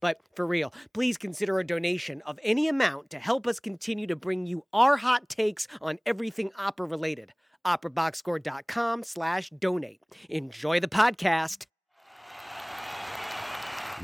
But for real, please consider a donation of any amount to help us continue to bring you our hot takes on everything opera related operaboxscore.com slash donate. Enjoy the podcast.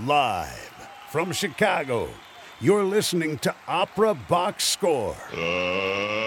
Live from Chicago, you're listening to Opera Box Score. Uh,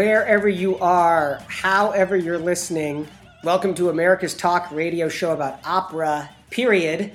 Wherever you are, however you're listening, welcome to America's Talk radio show about opera, period.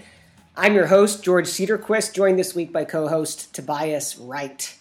I'm your host, George Cedarquist, joined this week by co host Tobias Wright.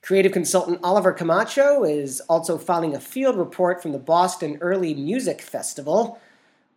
Creative consultant Oliver Camacho is also filing a field report from the Boston Early Music Festival.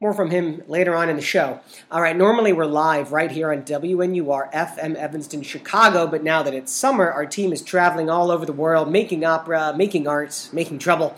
More from him later on in the show. All right, normally we're live right here on WNUR FM Evanston, Chicago, but now that it's summer, our team is traveling all over the world, making opera, making art, making trouble.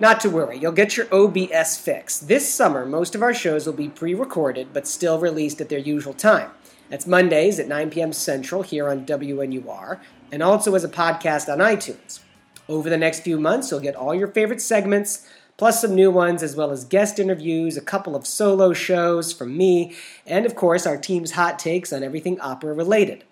Not to worry, you'll get your OBS fix. This summer, most of our shows will be pre recorded, but still released at their usual time. That's Mondays at 9 p.m. Central here on WNUR, and also as a podcast on iTunes. Over the next few months, you'll get all your favorite segments plus some new ones, as well as guest interviews, a couple of solo shows from me, and of course, our team's hot takes on everything opera related.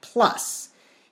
Plus,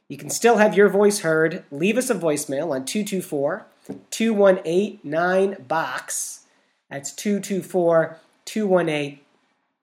you can still have your voice heard. Leave us a voicemail on 224 218 9BOX. That's 224 218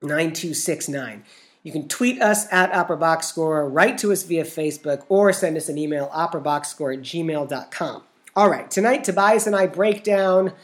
9269. You can tweet us at Opera Box Score, write to us via Facebook, or send us an email, operaboxscore at gmail.com. All right, tonight Tobias and I break down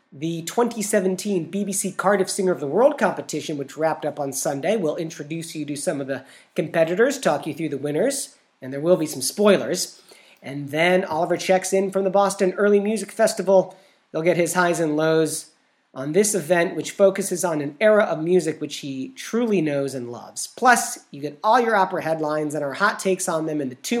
the 2017 BBC Cardiff Singer of the World competition, which wrapped up on Sunday. We'll introduce you to some of the competitors, talk you through the winners, and there will be some spoilers. And then Oliver checks in from the Boston Early Music Festival. He'll get his highs and lows on this event, which focuses on an era of music which he truly knows and loves. Plus, you get all your opera headlines and our hot takes on them in the two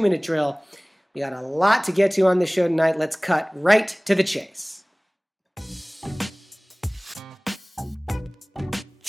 minute drill. We got a lot to get to on the show tonight. Let's cut right to the chase.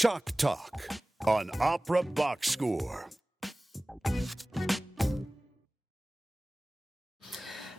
Chalk Talk on Opera Box Score.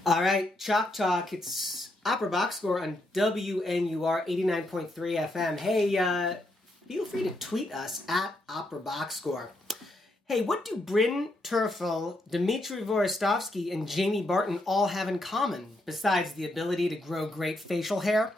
All right, Chalk Talk. It's Opera Box Score on WNUR 89.3 FM. Hey, uh, feel free to tweet us at Opera Box Score. Hey, what do Bryn Terfel, Dmitry Hvorostovsky, and Jamie Barton all have in common, besides the ability to grow great facial hair?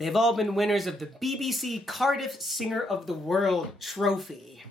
They've all been winners of the BBC Cardiff Singer of the World trophy.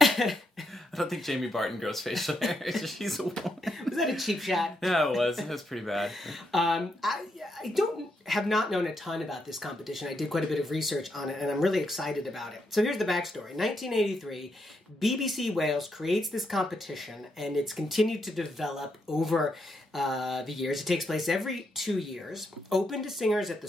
I don't think Jamie Barton grows facial hair. She's a woman. Was that a cheap shot? Yeah, it was. It was pretty bad. Um, I, I don't have not known a ton about this competition. I did quite a bit of research on it, and I'm really excited about it. So here's the backstory: 1983, BBC Wales creates this competition, and it's continued to develop over uh, the years. It takes place every two years, open to singers at the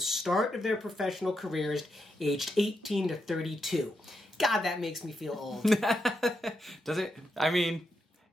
start of their professional careers, aged 18 to 32. God, that makes me feel old. Does it? I mean,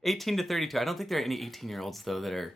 18 to 32. I don't think there are any 18 year olds, though, that are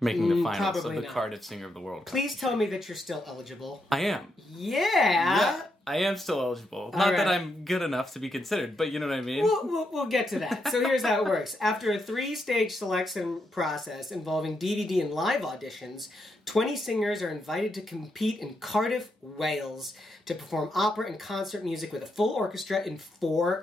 making the Mm, finals of the not. Cardiff Singer of the World. Cup. Please tell me that you're still eligible. I am. Yeah. Yeah, I am still eligible. Not that. I'm good enough to be considered, but you know what I mean? We'll, we'll, we'll get to that. So here's how it works. After a three stage selection process involving DVD and live auditions, 20 singers are invited to compete in Cardiff, Wales to perform opera and concert music with a full orchestra in four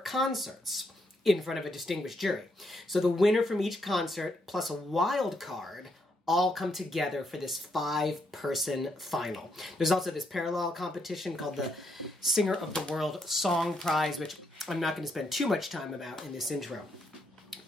concerts in front of a distinguished jury. So the winner from each concert plus a wild card all come together for this five person final. There's also this parallel competition called the Singer of the World Song Prize, which I'm not going to spend too much time about in this intro.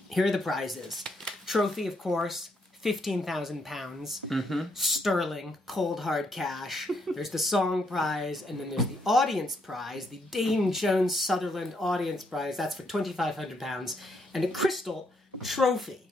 Here are the prizes trophy, of course. £15,000 pounds mm-hmm. sterling, cold hard cash. There's the song prize, and then there's the audience prize, the Dame Joan Sutherland Audience Prize. That's for £2,500 pounds, and a crystal trophy.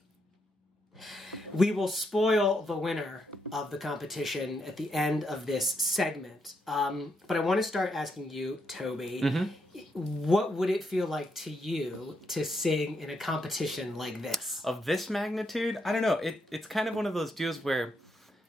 We will spoil the winner of the competition at the end of this segment. Um, but I want to start asking you, Toby, what would it feel like to you to sing in a competition like this? of this magnitude, I don't know. It it's kind of one of those deals where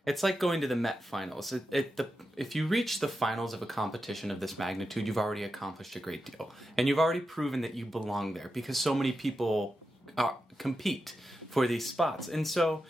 it's like going to the Met Finals. It, it the if you reach the finals of a competition of this magnitude, you've already accomplished a great deal, and you've already proven that you belong there because so many people uh, compete for these spots, and so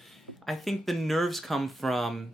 I think the nerves come from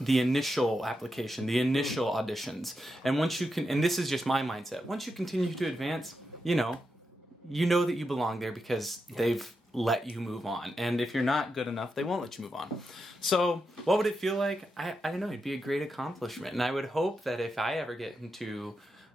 the initial application, the initial auditions, and once you can, and this is just my mindset. Once you continue to advance, you know, you know that you belong there because they've let you move on. And if you're not good enough, they won't let you move on. So, what would it feel like? I, I don't know. It'd be a great accomplishment. And I would hope that if I ever get into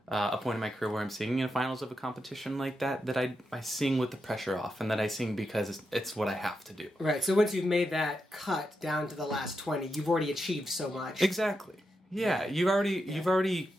uh, a point in my career where I'm singing in finals of a competition like that, that I, I sing with the pressure off and that I sing because it's, it's what I have to do. Right. So once you've made that cut down to the last 20, you've already achieved so much. Exactly. Yeah, you've already you've already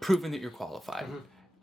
proven that you're qualified,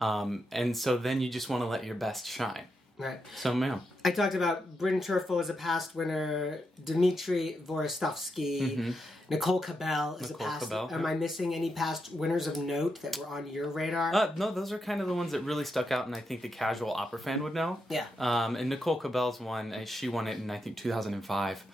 um, and so then you just want to let your best shine. Right. So, man, I talked about Bryn Terfel as a past winner, Dmitry Hvorostovsky, Nicole Cabell as Mm-hmm. Nicole a past. Cabell, Am yeah. I missing any past winners of note that were on your radar? uh, no, those are kind of the ones that really stuck out, and I think the casual opera fan would know. Yeah. Um, and Nicole Cabell's one, uh, she won it in I think 2005.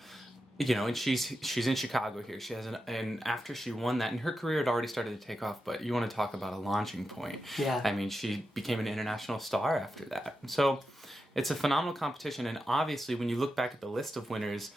You know, and she's she's in Chicago here. She has an and after she won that, and her career had already started to take off. But you want to talk about a launching point? Yeah. I mean, she became an international star after that. So it's a phenomenal competition, and obviously, when you look back at the list of winners,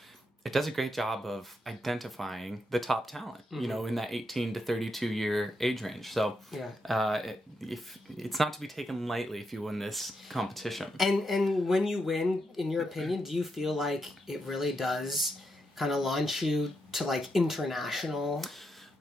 it does a great job of identifying the top talent. You know, in that 18 to 32 year age range. So Yeah. uh, it, if it's not to be taken lightly if you win this competition. And and when you win, in your opinion, do you feel like it really does kind of launch you to like international?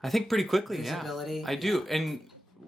I think pretty quickly, Visibility, yeah. I do. And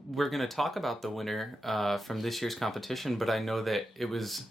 we're going to talk about the winner uh, from this year's competition, but I know that it was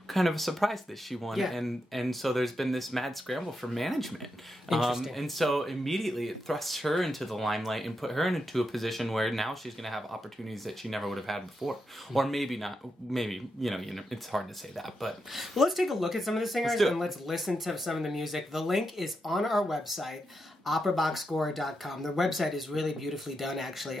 kind of a surprise that she won Yeah. and and so there's been this mad scramble for management um, Interesting. and so immediately it thrusts her into the limelight and put her into a position where now she's going to have opportunities that she never would have had before Hmm. or maybe not maybe you know you know it's hard to say that but Well, let's take a look at some of the singers it. and let's listen to some of the music. The link is on our website, operaboxscore.com. Their website is really beautifully done, actually,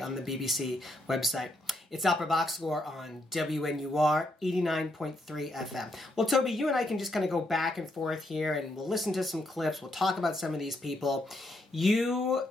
on the BBC website. It's Opera Box Score on WNUR 89.3 FM. Well, Toby, you and I can just kind of go back and forth here and we'll listen to some clips. We'll talk about some of these people. You,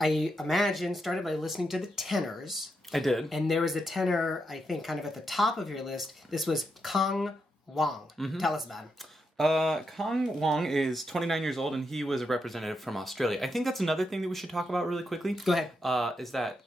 I imagine, started by listening to the tenors. I did And there was a tenor, I think, kind of at the top of your list. This was Kang Wang. Mm-hmm. Tell us about him. Uh, Kang Wang is 29 years old and he was a representative from Australia. I think that's another thing that we should talk about really quickly. Go ahead. Uh, is that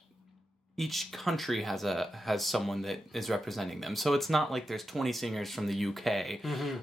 each country has a has someone that is representing them. So it's not like there's 20 singers from the UK,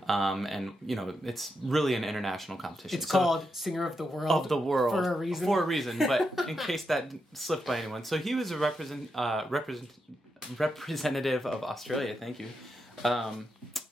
um, and you know it's really an international competition. It's So- called Singer of the World. of the world For a reason. For a reason, but in case that slipped by anyone, so he was a represent uh, represent representative of Australia. Thank you. Um,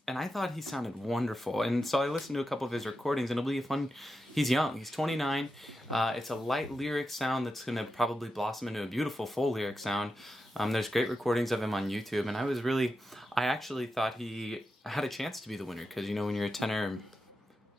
and I thought he sounded wonderful, and so I listened to a couple of his recordings, and it'll be fun. He's young. He's 29. Uh, it's a light lyric sound that's going to probably blossom into a beautiful full lyric sound. Um, there's great recordings of him on YouTube, and I was really, I actually thought he had a chance to be the winner because you know when you're a tenor,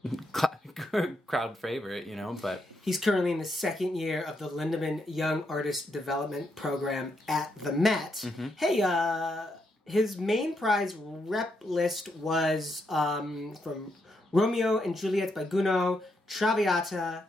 crowd favorite, you know, but He's currently in the second year of the Lindemann Young Artist Development Program at the Met. Mm-hmm. Hey, uh, his main prize rep list was um, from Romeo and Juliet by Gounod, Traviata,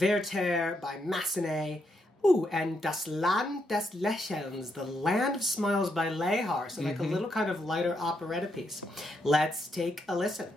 Werther by Massenet, ooh, and Das Land des Lächelns, The Land of Smiles by Lehar. So, like a little kind of lighter operetta piece. Let's take a listen.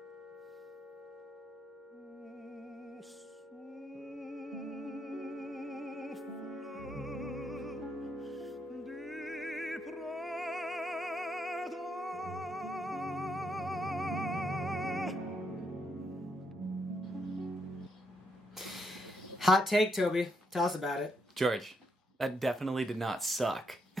Hot take, Toby. Tell us about it. George, that definitely did not suck.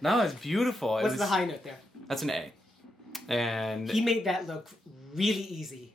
no, it's beautiful. It What's was- the high note there? That's an A. And He made that look really easy.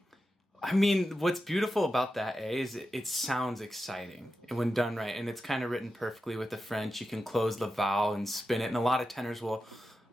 I mean, what's beautiful about that A is it, it sounds exciting when done right, and it's kind of written perfectly with the French. You can close the vowel and spin it, and a lot of tenors will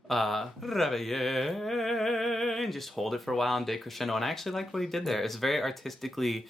uh, and just hold it for a while and decrescendo. And I actually liked what he did there. It's very artistically,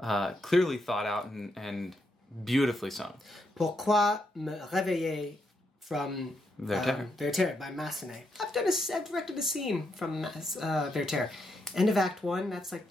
uh, clearly thought out and, and beautifully sung. Pourquoi me réveiller from Werther. um, Werther by Massenet. I've done a, I've directed a scene from uh, Werther. End of Act One. That's like,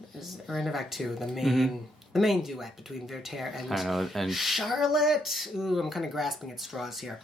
or end of Act Two. The main, the main duet between Werther and know, and Charlotte. Ooh, I'm kind of grasping at straws here.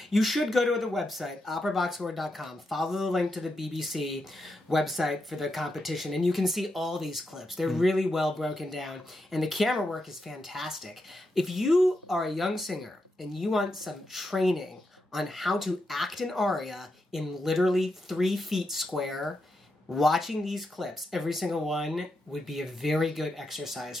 You should go to the website, operaboxscore.com. Follow the link to the BBC website for the competition, and you can see all these clips. They're hmm. really well broken down, and the camera work is fantastic. If you are a young singer and you want some training on how to act an aria in literally three feet square, watching these clips, every single one, would be a very good exercise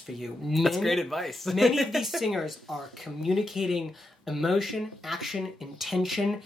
for you. that's Many- great advice. Many of these singers are communicating emotion, action, intention.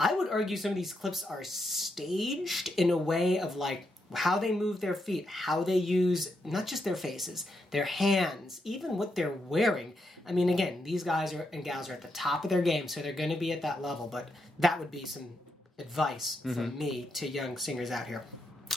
I would argue some of these clips are staged in a way of like how they move their feet, how they use not just their faces, their hands, even what they're wearing. I mean, again, these guys are and gals are at the top of their game, so they're going to be at that level. But that would be some advice from mm-hmm. me to young singers out here.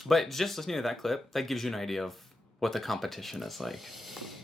But just listening to that clip, that gives you an idea of what the competition is like.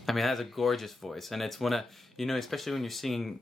I mean, it has a gorgeous voice, and it's one of you know, especially when you're singing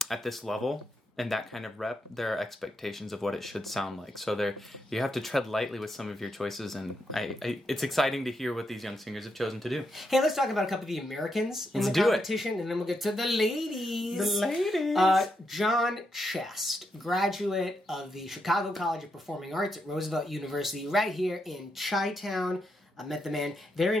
at this level and that kind of rep, there are expectations of what it should sound like. So there, you have to tread lightly with some of your choices, and I, I it's exciting to hear what these young singers have chosen to do. Hey, let's talk about a couple of the Americans in Let's the do it. competition, and then we'll get to the ladies. The ladies. Uh, John Chest, graduate of the Chicago College of Performing Arts at Roosevelt University, right here in Chi Town. I met the man, very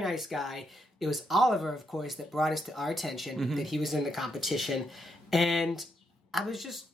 nice guy. It was Oliver, of course, that brought us to our attention Mm-hmm. that he was in the competition, and I was just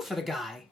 for the guy.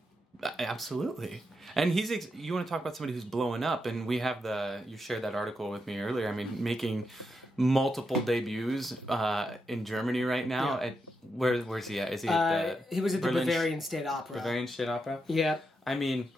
Uh, Absolutely. And he's ex- you want to talk about somebody who's blowing up and we have the you shared that article with me earlier. I mean, making multiple debuts uh, in Germany right now. Yeah. At where where's he at? Is he Uh, at the he was at the Berlin- Bavarian State Opera. Bavarian State Opera? Yeah. I mean,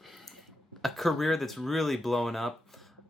a career that's really blowing up.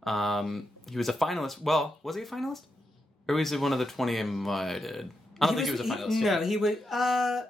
Um, he was a finalist. Well, was he a finalist? Or was he one of the 20 invited? I don't think he was a finalist. No, he was. Uh,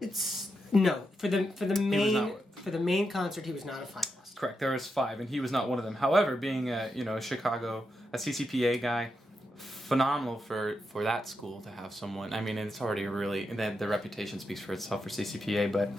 it's no for the for the main for the main concert. He was not a finalist. Correct. There was five, and he was not one of them. However, being a you know a Chicago a CCPA guy, phenomenal for for that school to have someone. I mean, it's already really the, the reputation speaks for itself for CCPA, but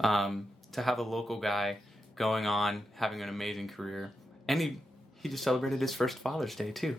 um, to have a local guy going on having an amazing career, and he he just celebrated his first Father's Day too.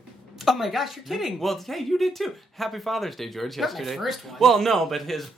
Oh my gosh, you're kidding! Well, yeah, you did too. Happy Father's Day, George. Not my yesterday. first one. Well, no, but his.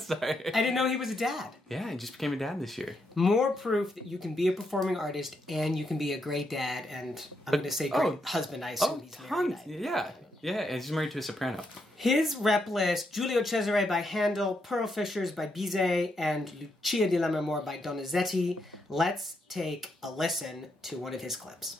sorry. I didn't know he was a dad. Yeah, he just became a dad this year. More proof that you can be a performing artist and you can be a great dad and I'm going to say great oh. husband. I oh, assume Oh, he's married. tons. Yeah, yeah. And he's married to a soprano. His rep list: Giulio Cesare by Handel, Pearl Fishers by Bizet, and Lucia di Lammermoor by Donizetti. Let's take a listen to one of his clips.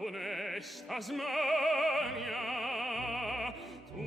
funes Tasmania tu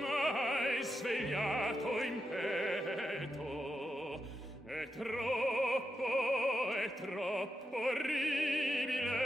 m'hai svegliato in petto è troppo è troppo orribile.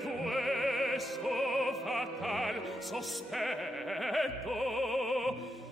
Questo fatal sospetto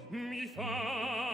mi fa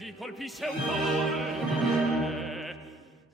ti colpisce un cuore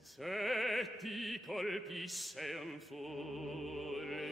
se ti colpisce un fulmine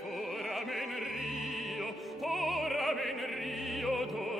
ora men rio ora men rio d'ora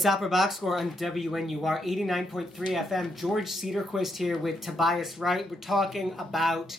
It's Opera Box Score on WNUR 89.3 FM. George Cedarquist here with Tobias Wright. We're talking about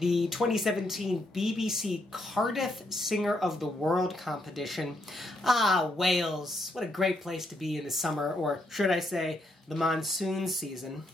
the 2017 BBC Cardiff Singer of the World competition. Ah, Wales. What a great place to be in the summer, or should I say, the monsoon season.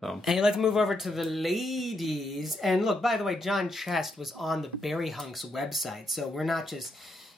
So, Hey, let's move over to the ladies. And look, by the way, John Chest was on the Barihunks website, so we're not just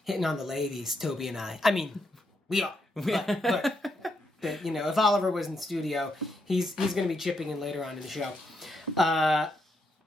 hitting on the ladies, Toby and I. I mean, we are. But, but, but, you know, if Oliver was in studio, he's he's going to be chipping in later on in the show. Uh,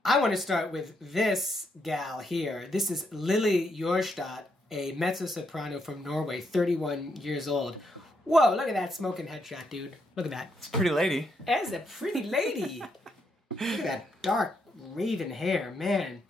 I want to start with this gal here. This is Lily Jorstad, a mezzo soprano from Norway, 31 years old. Whoa, look at that smoking headshot, dude. Look at that. It's a pretty lady. As a pretty lady. Look at that dark raven hair, man.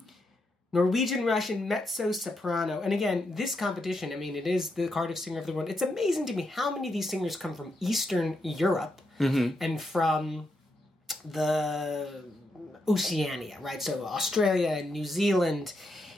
Norwegian Russian mezzo soprano. And again, this competition, I mean, it is the Cardiff Singer of the World. It's amazing to me how many of these singers come from Eastern Europe and from the Oceania, right? So Australia and New Zealand.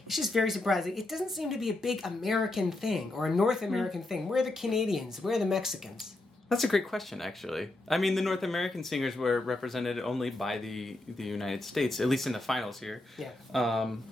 It's just very surprising. It doesn't seem to be a big American thing or a North American thing. Where are the Canadians? Where are the Mexicans? That's a great question, actually. I mean, the North American singers were represented only by the the United States, at least in the finals here. Yeah. Um,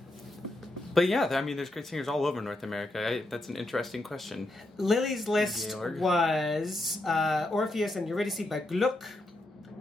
but yeah, I mean, there's great singers all over North America. I, that's an interesting question. Lily's list Georg. was uh, Orpheus and Eurydice by Gluck.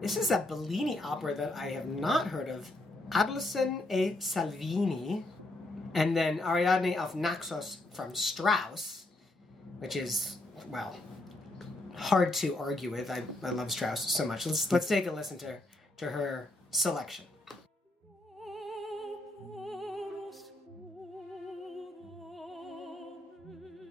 This is a Bellini opera that I have not heard of. Adelson e Salvini. And then Ariadne of Naxos from Strauss, which is, well, hard to argue with. I, I love Strauss so much. Let's, let's take a listen to, to her selection.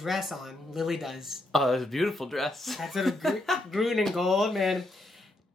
Dress on, Lily does. Oh, it's a beautiful dress. That's sort of gr- green and gold, man.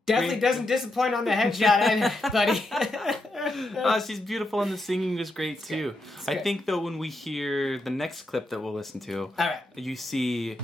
Definitely Green- doesn't disappoint on the headshot, buddy. oh, she's beautiful, and the singing is great too. I think though, when we hear the next clip that we'll listen to, All right. you see,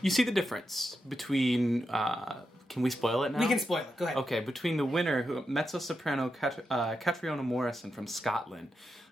you see the difference between. Uh, can we spoil it now? we can spoil it. Go ahead. Okay, between the winner, who mezzo soprano Cat- uh, Catriona Morrison from Scotland,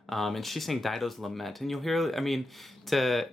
um, and she sang Dido's Lament, and you'll hear, I mean, to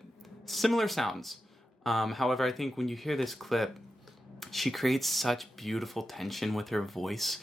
similar sounds. Um, however, I think when you hear this clip, she creates such beautiful tension with her voice,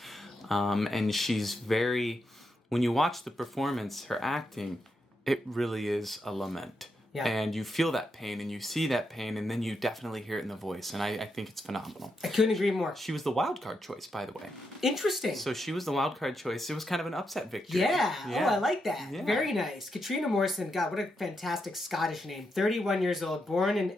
um, and she's very. When you watch the performance, her acting, it really is a lament. Yeah. And you feel that pain and you see that pain, and then you definitely hear it in the voice. And I, I think it's phenomenal. I couldn't agree more. She was the wild card choice, by the way. Interesting. So she was the wild card choice. It was kind of an upset victory. yeah. Oh, I like that. Yeah. Very nice. Katrina Morrison, God, what a fantastic Scottish name. 31 years old, born in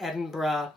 Edinburgh,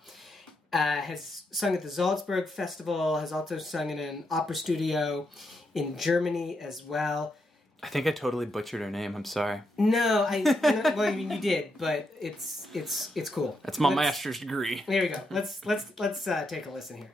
uh, has sung at the Salzburg Festival, has also sung in an opera studio in Germany as well. I think I totally butchered her name. I'm sorry. No, I. no, well, I mean, you did, but it's it's it's cool. That's my Let's- master's degree. There we go. Let's let's let's uh, take a listen here.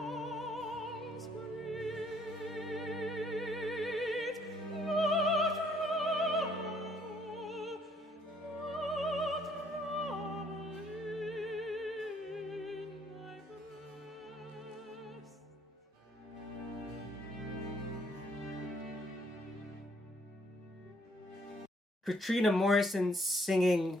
Katrina Morrison singing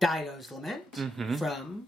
Dido's Lament from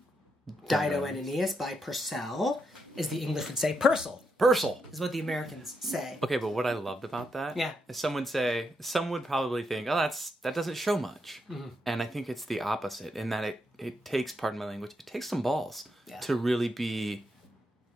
Dido and Aeneas by Purcell, as the English would say. Purcell Purcell. is what the Americans say. Okay, but what I loved about that, Yeah. is some would say, some would probably think, oh, that's that doesn't show much, Mm-hmm. and I think it's the opposite in that it it takes, pardon my language, it takes some balls Yeah. to really be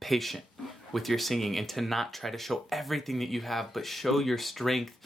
patient with your singing and to not try to show everything that you have, but show your strength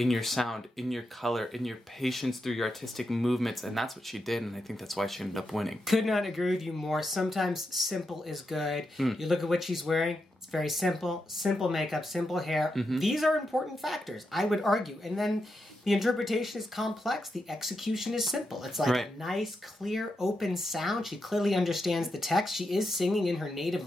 in your sound, in your color, in your patience through your artistic movements, and that's what she did, and I think that's why she ended up winning. Could not agree with you more. Sometimes simple is good. You look at what she's wearing, it's very simple. Simple makeup, simple hair. These are important factors, I would argue. And then the interpretation is complex, the execution is simple. It's like Right. a nice, clear, open sound. She clearly understands the text. She is singing in her native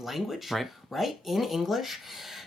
language, Right. Right? In English.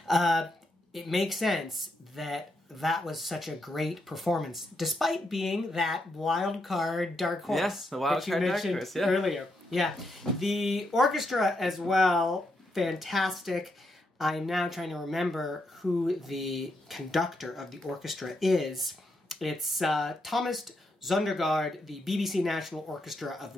Uh, it makes sense that that was such a great performance, despite being that wild card dark horse. Yes, the wild card dark horse, yeah. earlier. Yeah, the orchestra as well, fantastic. I'm now trying to remember who the conductor of the orchestra is. It's uh, Thomas Søndergård, the BBC National Orchestra of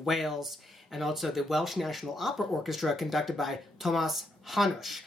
Wales, and also the Welsh National Opera Orchestra, conducted by Thomas Hanus.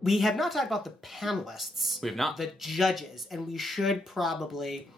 We have not talked about the panelists, We have not. the judges, and we should probably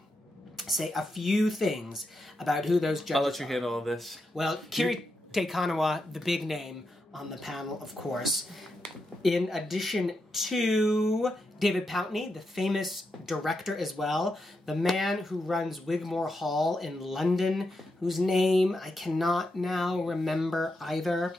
say a few things about who those judges I'll let you are. handle all this. Well, Kiri Kanawa, the big name on the panel, of course. In addition to David Pountney, the famous director as well, the man who runs Wigmore Hall in London, whose name I cannot now remember either.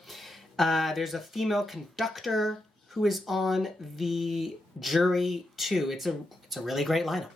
Uh, there's a female conductor who is on the jury too. It's a it's a really great lineup.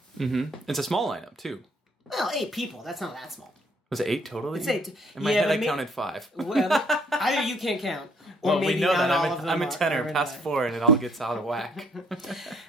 It's a small lineup too. Well, eight people. That's not that small. Was it eight totally? It's eight. In my Yeah, head, I may- counted five. Well, either you can't count, or Well, maybe we know not that all I'm of a, them I'm a tenor, past four, and it all gets out of whack.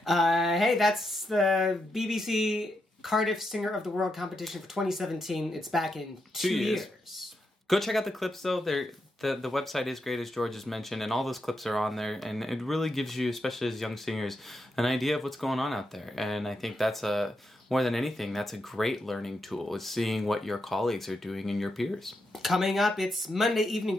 Uh, hey, that's the BBC Cardiff Singer of the World competition for 2017. It's back in two, Two years. years. Go check out the clips though. They're, the the website is great as George has mentioned, and all those clips are on there, and it really gives you, especially as young singers, an idea of what's going on out there. And I think that's a more than anything, that's a great learning tool. Is seeing what your colleagues are doing and your peers. Coming up, it's Monday evening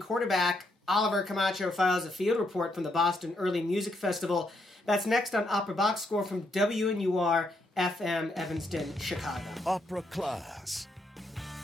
quarterback. Oliver Camacho files a field report from the Boston Early Music Festival. That's next on Opera Box Score from WNUR FM Evanston, Chicago. Opera Class.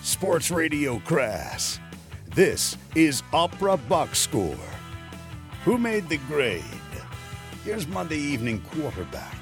Sports Radio Crass. This is Opera Box Score. Who made the grade? Here's Monday Evening Quarterback.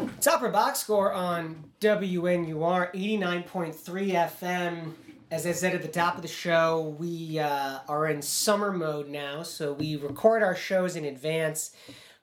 It's Opera Box Score on WNUR 89.3 FM. As I said at the top of the show, we uh, are in summer mode now, so we record our shows in advance.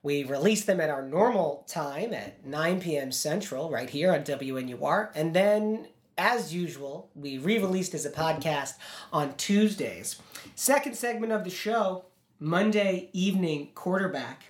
We release them at our normal time at 9 p.m. Central, right here on WNUR. And then, as usual, we re released as a podcast on Tuesdays. Second segment of the show, Monday evening quarterback.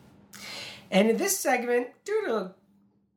And in this segment, due to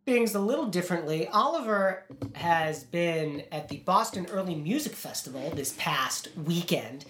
things a little differently, Oliver has been at the Boston Early Music Festival this past weekend.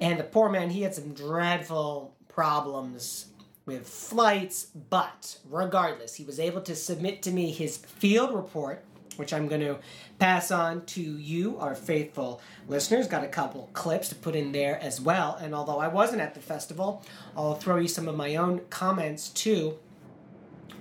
And the poor man, he had some dreadful problems with flights, but regardless, he was able to submit to me his field report, which I'm going to pass on to you, our faithful listeners. Got a couple clips to put in there as well. And although I wasn't at the festival, I'll throw you some of my own comments too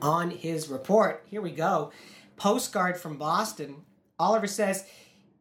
on his report. Here we go. Postcard from Boston. Oliver says,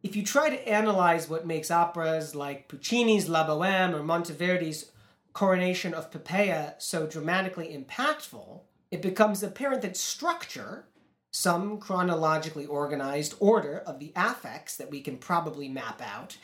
if you try to analyze what makes operas like Puccini's La Boheme or Monteverdi's Coronation of Poppaea so dramatically impactful, it becomes apparent that structure, some chronologically organized order of the affects that we can probably map out,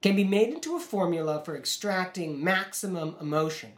can be made into a formula for extracting maximum emotion.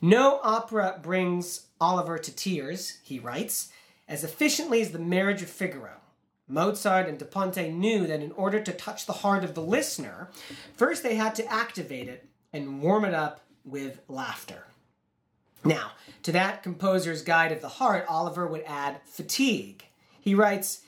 No opera brings Oliver to tears, he writes, as efficiently as the marriage of Figaro. Mozart and Da Ponte knew that in order to touch the heart of the listener, first they had to activate it and warm it up with laughter. Now, to that composer's guide of the heart, Oliver would add fatigue. He writes,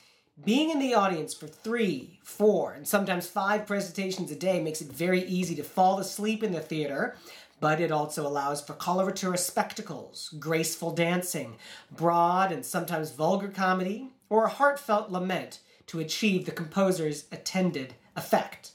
being in the audience for three, four, and sometimes five presentations a day makes it very easy to fall asleep in the theater, but it also allows for coloratura spectacles, graceful dancing, broad and sometimes vulgar comedy, or a heartfelt lament to achieve the composer's intended effect.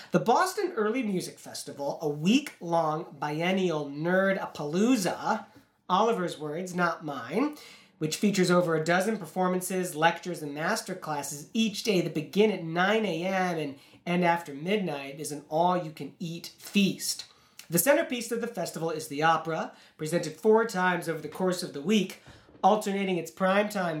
The Boston Early Music Festival, a week long biennial nerd palooza, Oliver's words, not mine, which features over a dozen performances, lectures, and master classes each day that begin at 9 a.m. and end after midnight, is an all you can eat feast. The centerpiece of the festival is the opera, presented four times over the course of the week, alternating its primetime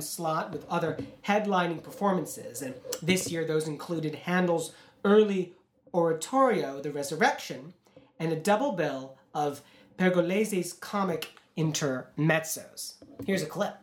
slot with other headlining performances. And this year, those included Handel's early oratorio, The Resurrection, and a double bill of Pergolesi's comic intermezzos. Here's a clip.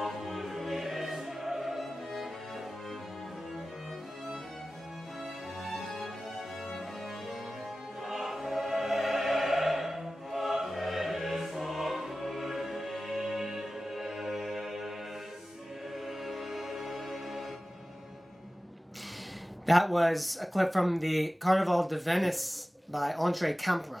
That was a clip from the Carnival de Venice by Andre Campra.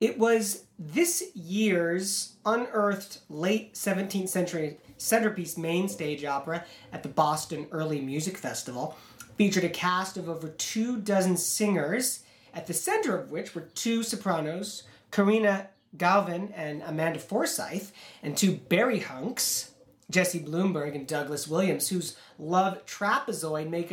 It was this year's unearthed late 17th century centerpiece main stage opera at the Boston Early Music Festival. Featured a cast of over two dozen singers, at the center of which were two sopranos, Karina Gauvin and Amanda Forsythe, and two barihunks, Jesse Blumberg and Douglas Williams, whose love trapezoid make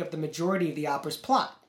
up the majority of the opera's plot.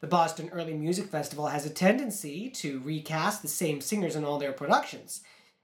The Boston Early Music Festival has a tendency to recast the same singers in all their productions.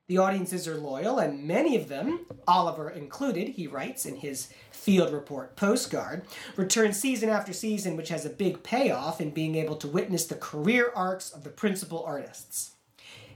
The audiences are loyal, and many of them, Oliver included, he writes in his field report postcard, return season after season, which has a big payoff in being able to witness the career arcs of the principal artists.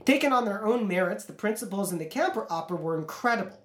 Taken on their own merits, the principals in the Campra opera were incredible.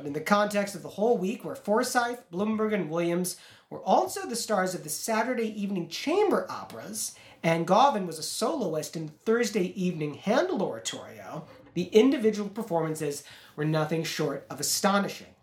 But in the context of the whole week, where Forsythe, Blumberg, and Williams were also the stars of the Saturday evening chamber operas, and Gauvin was a soloist in the Thursday evening Handel oratorio, the individual performances were nothing short of astonishing.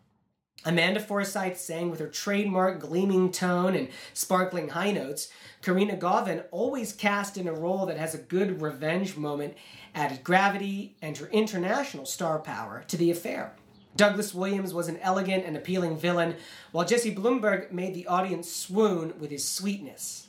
Amanda Forsythe sang with her trademark gleaming tone and sparkling high notes. Karina Gauvin, always cast in a role that has a good revenge moment, added gravity and her international star power to the affair. Douglas Williams was an elegant and appealing villain, while Jesse Blumberg made the audience swoon with his sweetness.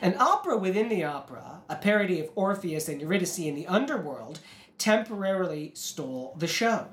An opera within the opera, a parody of Orpheus and Eurydice in the underworld, temporarily stole the show.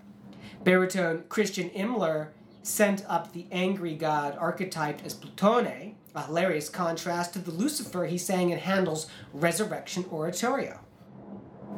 Baritone Christian Immler sent up the angry god archetyped as Plutone, a hilarious contrast to the Lucifer he sang in Handel's Resurrection Oratorio.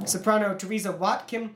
Soprano Teresa Wakim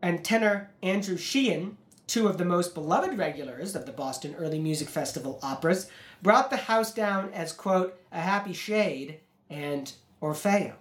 and tenor Andrew Sheehan, two of the most beloved regulars of the Boston Early Music Festival operas, brought the house down as, quote, a happy shade and Orfeo.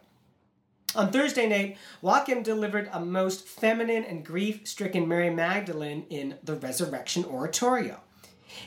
On Thursday night, Wakim delivered a most feminine and grief stricken Mary Magdalene in the Resurrection Oratorio.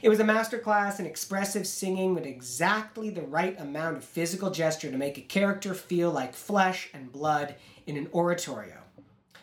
It was a masterclass in expressive singing with exactly the right amount of physical gesture to make a character feel like flesh and blood in an oratorio.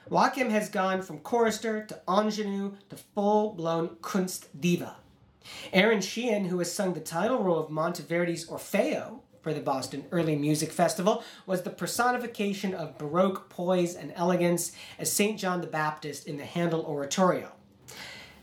Wakim has gone from chorister to ingenue to full blown Kunstdiva. Aaron Sheehan, who has sung the title role of Monteverdi's Orfeo, for the Boston Early Music Festival was the personification of Baroque poise and elegance as St. John the Baptist in the Handel Oratorio.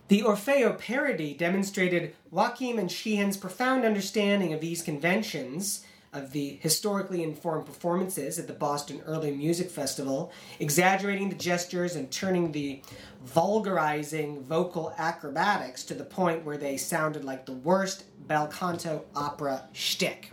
The Orfeo parody demonstrated Wakim and Sheehan's profound understanding of these conventions of the historically informed performances at the Boston Early Music Festival, exaggerating the gestures and turning the vulgarizing vocal acrobatics to the point where they sounded like the worst bel canto opera shtick.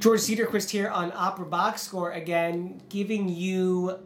George Cederquist here on Opera Box Score again, giving you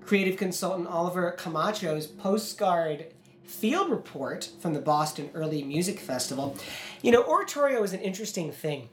creative consultant Oliver Camacho's postcard field report from the Boston Early Music Festival. You know, oratorio is an interesting thing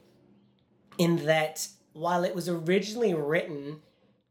in that while it was originally written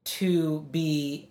to be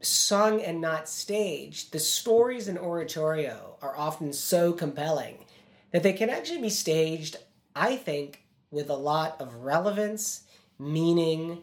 sung and not staged, the stories in oratorio are often so compelling that they can actually be staged, I think, with a lot of relevance, meaning,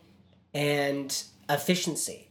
and efficiency.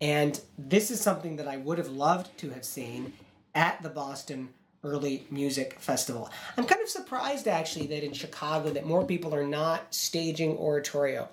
And this is something that I would have loved to have seen at the Boston Early Music Festival. I'm kind of surprised actually that in Chicago that more people are not staging oratorio.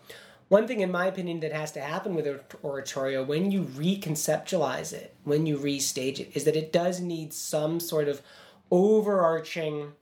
One thing in my opinion that has to happen with oratorio when you reconceptualize it, when you restage it is that it does need some sort of overarching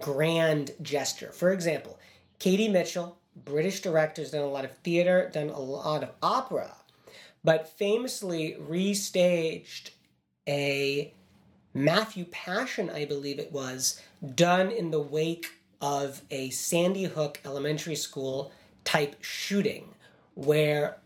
grand gesture. For example, Katie Mitchell, British director, has done a lot of theater, done a lot of opera, but famously restaged a Matthew Passion, I believe it was, done in the wake of a Sandy Hook elementary school type shooting where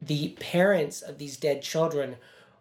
the parents of these dead children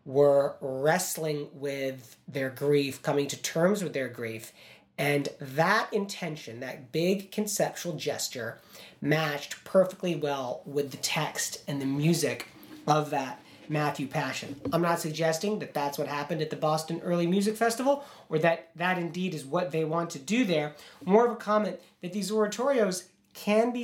were wrestling with their grief, coming to terms with their grief, and that intention, that big conceptual gesture, matched perfectly well with the text and the music of that Matthew Passion. I'm not suggesting that that's what happened at the Boston Early Music Festival or that that indeed is what they want to do there. More of a comment that these oratorios can be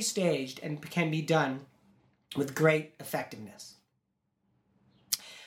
staged and can be done with great effectiveness.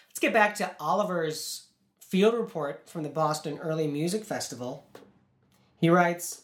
Let's get back to Oliver's field report from the Boston Early Music Festival. He writes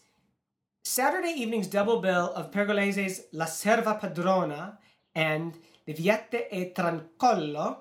Saturday evening's double bill of Pergolesi's La Serva Padrona and the Viette e Tracollo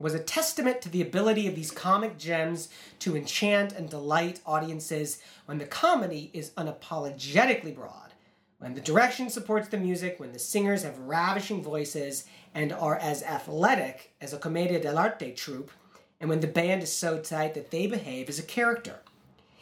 was a testament to the ability of these comic gems to enchant and delight audiences when the comedy is unapologetically broad, when the direction supports the music, when the singers have ravishing voices and are as athletic as a commedia dell'arte troupe, and when the band is so tight that they behave as a character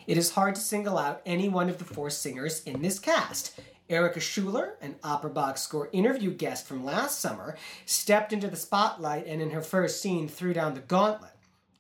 it is hard to single out any one of the four singers in this cast. Erica Schuller, an Opera Box Score interview guest from last summer, stepped into the spotlight and in her first scene threw down the gauntlet.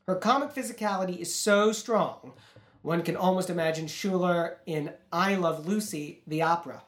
Her comic physicality is so strong, one can almost imagine Schuller in I Love Lucy, the opera.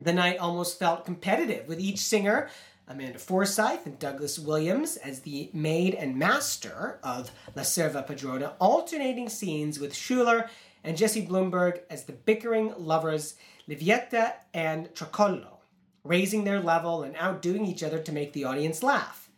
The night almost felt competitive, with each singer Amanda Forsythe and Douglas Williams as the maid and master of La Serva Padrona, alternating scenes with Schuller and Jesse Blumberg as the bickering lovers Livietta and Tracollo, raising their level and outdoing each other to make the audience laugh.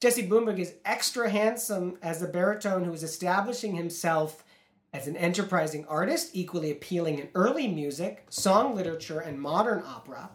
Jesse Blumberg is extra handsome as a baritone who is establishing himself as an enterprising artist, equally appealing in early music, song literature, and modern opera.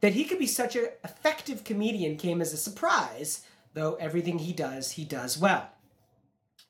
That he could be such an effective comedian came as a surprise, though everything he does, he does well.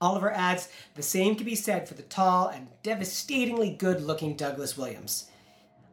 Oliver adds the same can be said for the tall and devastatingly good looking Douglas Williams.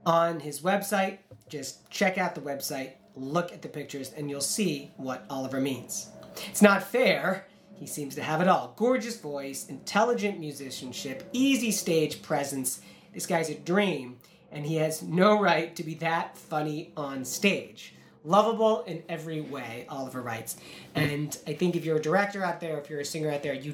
On his website, just check out the website, look at the pictures, and you'll see what Oliver means. It's not fair. He seems to have it all gorgeous voice, intelligent musicianship, easy stage presence. This guy's a dream, and he has no right to be that funny on stage. Lovable in every way, Oliver writes. And I think if you're a director out there, if you're a singer out there, you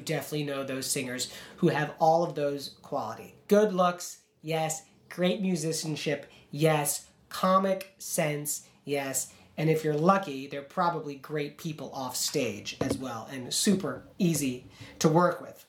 definitely know those singers who have all of those quality. Good looks, yes. Great musicianship, yes. Comic sense, yes. And if you're lucky, they're probably great people off stage as well and super easy to work with.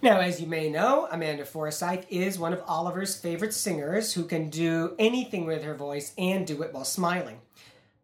Now, as you may know, Amanda Forsythe is one of Oliver's favorite singers who can do anything with her voice and do it while smiling.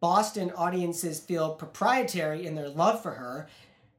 Boston audiences feel proprietary in their love for her.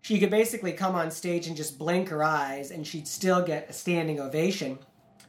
She could basically come on stage and just blink her eyes, and she'd still get a standing ovation.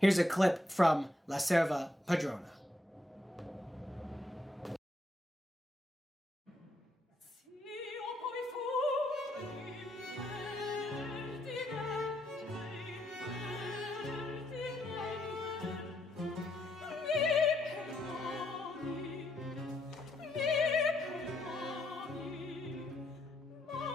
Here's a clip from La Serva Padrona.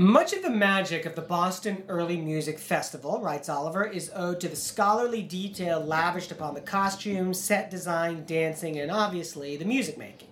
Much of the magic of the Boston Early Music Festival, writes Oliver, is owed to the scholarly detail lavished upon the costumes, set design, dancing, and obviously the music making.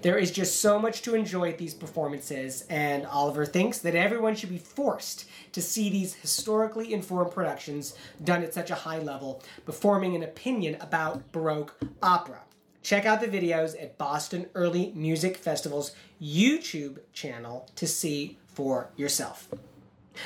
There is just so much to enjoy at these performances, and Oliver thinks that everyone should be forced to see these historically informed productions done at such a high level, performing an opinion about Baroque opera. Check out the videos at Boston Early Music Festival's YouTube channel to see for yourself.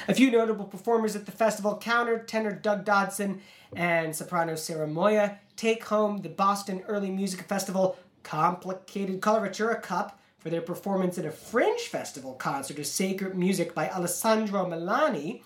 A few notable performers at the festival countertenor Doug Dodson and soprano Sarah Moya take home the Boston Early Music Festival Complicated Coloratura Cup for their performance at a Fringe Festival concert of sacred music by Alessandro Melani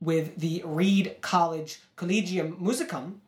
with the Reed College Collegium Musicum.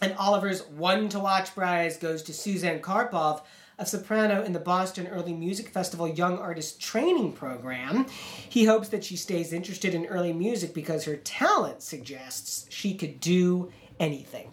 And Oliver's one to watch prize goes to Suzanne Karpov a soprano in the Boston Early Music Festival Young Artist Training Program. He hopes that she stays interested in early music because her talent suggests she could do anything.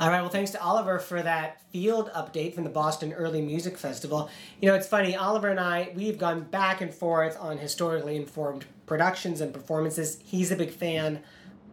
All right, well, thanks to Oliver for that field update from the Boston Early Music Festival. You know, it's funny, Oliver and I, we've gone back and forth on historically informed productions and performances. He's a big fan,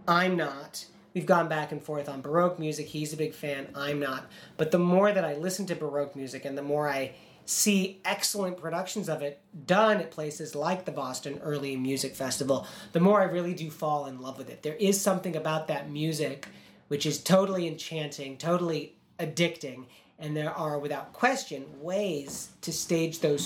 I'm not. We've gone back and forth on Baroque music. He's a big fan, I'm not. But the more that I listen to Baroque music and the more I see excellent productions of it done at places like the Boston Early Music Festival, the more I really do fall in love with it. There is something about that music which is totally enchanting, totally addicting, and there are, without question, ways to stage those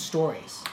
stories.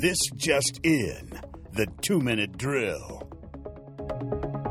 This just in the two minute drill.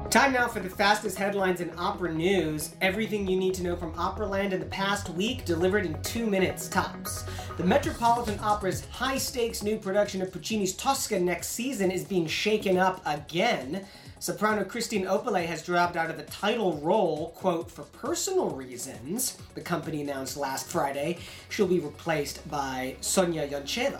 Time now for the fastest headlines in opera news. Everything you need to know from Operaland in the past week, delivered in two minutes tops. The Metropolitan Opera's high stakes new production of Puccini's Tosca next season is being shaken up again. Soprano Kristine Opolais has dropped out of the title role, quote, for personal reasons, the company announced last Friday. She'll be replaced by Sonia Yoncheva.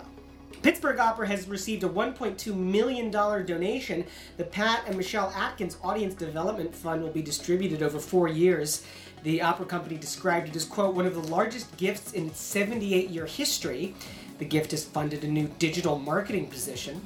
Pittsburgh Opera has received a $1.2 million donation. The Pat and Michelle Atkins Audience Development Fund will be distributed over four years. The opera company described it as, quote, one of the largest gifts in its 78 year history. The gift has funded a new digital marketing position.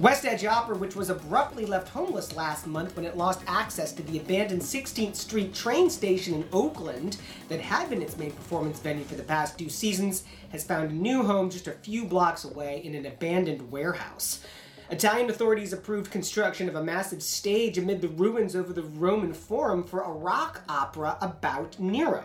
West Edge Opera, which was abruptly left homeless last month when it lost access to the abandoned 16th Street train station in Oakland that had been its main performance venue for the past two seasons, has found a new home just a few blocks away in an abandoned warehouse. Italian authorities approved construction of a massive stage amid the ruins over the Roman Forum for a rock opera about Nero.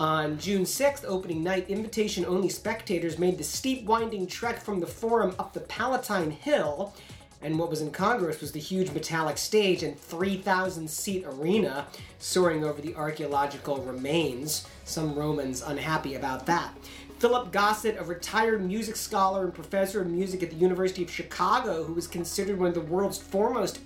On June 6th, opening night, invitation only spectators made the steep winding trek from the Forum up the Palatine Hill. And what was incongruous was the huge metallic stage and 3,000 seat arena soaring over the archaeological remains. Some Romans unhappy about that. Philip Gossett, a retired music scholar and professor of music at the University of Chicago, who was considered one of the world's foremost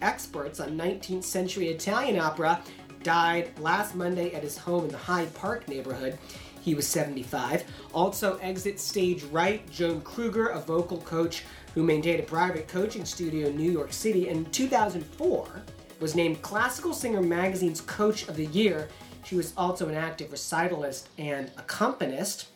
experts on 19th century Italian opera, died last Monday at his home in the Hyde Park neighborhood. He was 75. Also, exit stage right, Joan Kruger, a vocal coach who maintained a private coaching studio in New York City in 2004, was named Classical Singer Magazine's Coach of the Year. She was also an active recitalist and accompanist.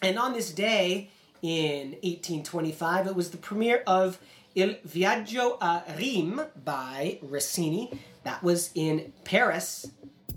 And on this day in 1825, it was the premiere of Il Viaggio a Reims by Rossini. That was in Paris.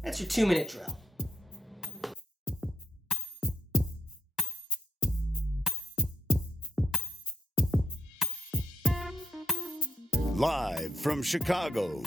That's your two minute drill. Live from Chicago,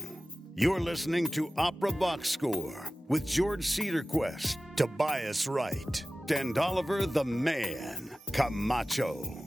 you're listening to Opera Box Score with George Cederquist, Tobias Wright, and Oliver the Man Camacho.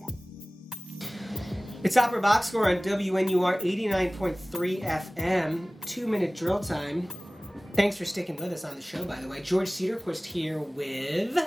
It's Opera Box Score on WNUR 89.3 FM. Two minute drill time. Thanks for sticking with us on the show, by the way. George Cederquist here with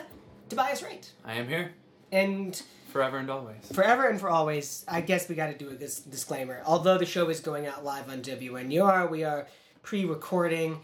Tobias Wright. I am here And forever and always. forever and for always, I guess we got to do a dis- disclaimer. Although the show is going out live on WNUR, we are pre recording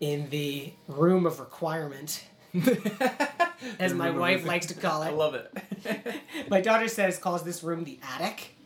in the room of requirement, as my wife likes to call it. I love it. My daughter says, calls this room the attic.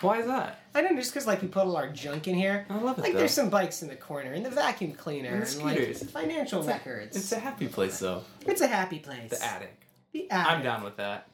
Why is that? I don't know, just because like we put all our junk in here. I love it, Like though. there's some bikes in the corner, and the vacuum cleaner, And and, like financial records. It's a happy place though. It's a happy place. The attic. The attic. I'm down with that.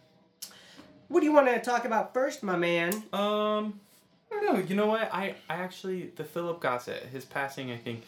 What do you want to talk about first, my man? Um, I don't know. You know what? I I actually the Philip Gossett, his passing. I think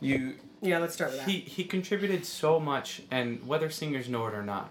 you Yeah, let's start with that. he he contributed so much, and whether singers know it or not,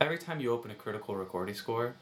every time you open a critical recording score,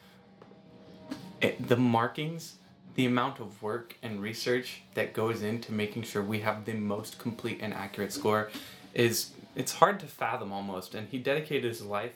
it, the markings, the amount of work and research that goes into making sure we have the most complete and accurate score, is it's hard to fathom almost. And he dedicated his life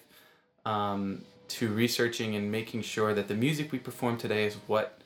um, to researching and making sure that the music we perform today is what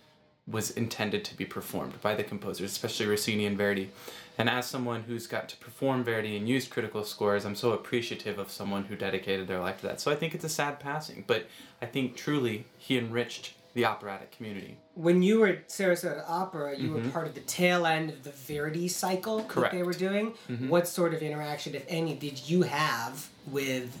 was intended to be performed by the composers, especially Rossini and Verdi. And as someone who's got to perform Verdi and use critical scores, I'm so appreciative of someone who dedicated their life to that. So I think it's a sad passing, but I think truly he enriched the operatic community. When you were at Sarasota Opera, you were part of the tail end of the Verdi cycle that they Mm-hmm. Correct. Mm-hmm. were doing. What sort of interaction, if any, did you have with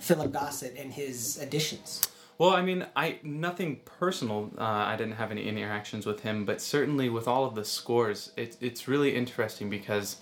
Philip Gossett and his additions? Well, I mean, I nothing personal. Uh, I didn't have any interactions with him, but certainly with all of the scores, it, it's really interesting because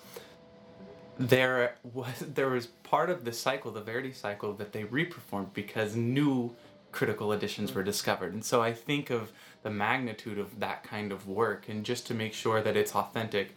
there was there was part of the cycle, the Verdi cycle, that they reperformed because new critical editions were discovered, and so I think of the magnitude of that kind of work, and just to make sure that it's authentic.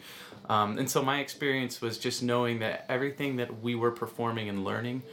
Um, and so my experience was just knowing that everything that we were performing and learning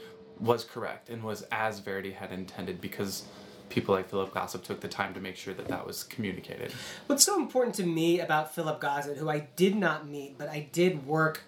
was correct and was as Verdi had intended because people like Philip Gossett took the time to make sure that that was communicated. What's so important to me about Philip Gossett, who I did not meet, but I did work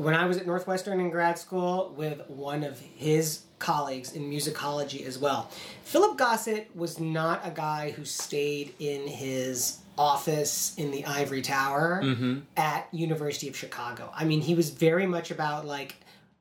when I was at Northwestern in grad school with one of his colleagues in musicology as well. Philip Gossett was not a guy who stayed in his office in the ivory tower mm-hmm. at University of Chicago. I mean, he was very much about like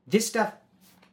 this stuff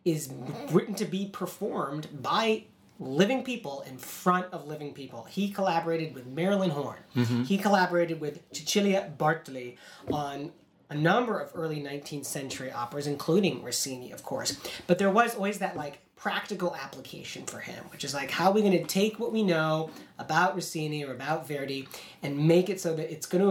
is written to be performed by living people in front of living people. He collaborated with Marilyn Horne. Mm-hmm. He collaborated with Cecilia Bartoli on a number of early 19th century operas, including Rossini, of course. But there was always that like practical application for him, which is like how are we going to take what we know about Rossini or about Verdi and make it so that it's going to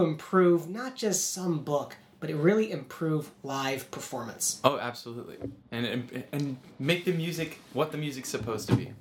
improve not just some book, but it really improve live performance. Oh, absolutely, and and, and make the music what the music's supposed to be.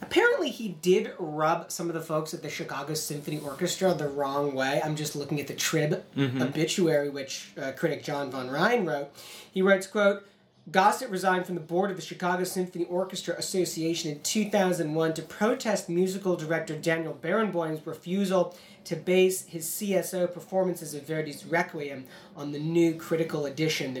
Apparently, he did rub some of the folks at the Chicago Symphony Orchestra the wrong way. I'm just looking at the Trib obituary, which uh, critic John von Rhein wrote. He writes, quote, Gossett resigned from the board of the Chicago Symphony Orchestra Association in 2001 to protest musical director Daniel Barenboim's refusal to base his CSO performances of Verdi's Requiem on the new critical edition the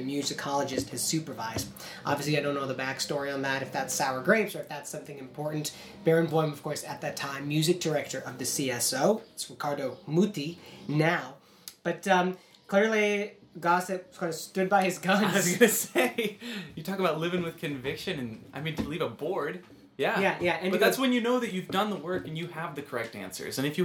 musicologist has supervised. Obviously, I don't know the backstory on that, if that's sour grapes or if that's something important. Barenboim, of course, at that time, music director of the CSO. It's Riccardo Muti now. But um, clearly, Gossett kind of stood by his guns. I was gonna say, you talk about living with conviction, and I mean to leave a board. Yeah, Yeah, yeah, and but that's when you know that you've done the work and you have the correct answers. And if you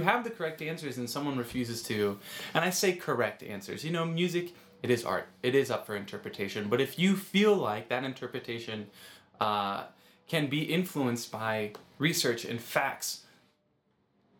have the correct answers and someone refuses to, and I say correct answers, you know, music it is art. It is up for interpretation. But if you feel like that interpretation uh, can be influenced by research and facts,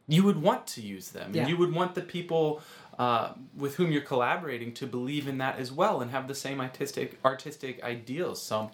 you would want to use them. Yeah. And you would want the people uh, with whom you're collaborating to believe in that as well and have the same artistic artistic ideals. So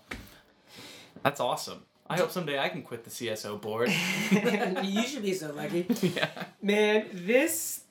that's awesome. I hope someday I can quit the CSO board. you should be so lucky. yeah. Man, this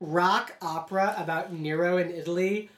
rock opera about Nero in Italy,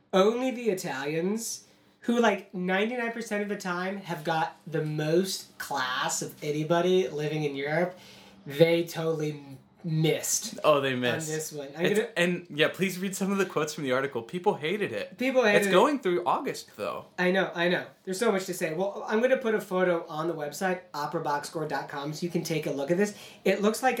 only the Italians, who like 99% of the time have got the most class of anybody living in Europe, they totally missed. Oh, they On missed. this one. Gonna- and yeah, please read some of the quotes from the article. People hated it. People hated It's it. It's going through August though. I know, I know. There's so much to say. Well, I'm going to put a photo on the website, operaboxscore.com, so you can take a look at this. It looks like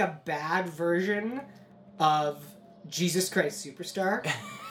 a bad version of Jesus Christ Superstar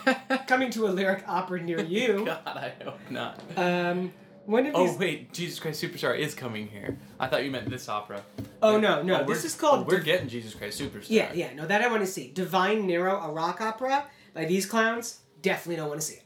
coming to a lyric opera near you. God, I hope not. Um, one of oh these. wait, Jesus Christ Superstar is coming here. I thought you meant this opera. Oh, no, no. Oh, we're- this is called. oh, we're Div- getting Jesus Christ Superstar. yeah, yeah. No, that I want to see. Divine Nero, a rock opera by these clowns. Definitely don't want to see it.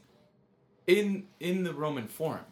in in the Roman Forum.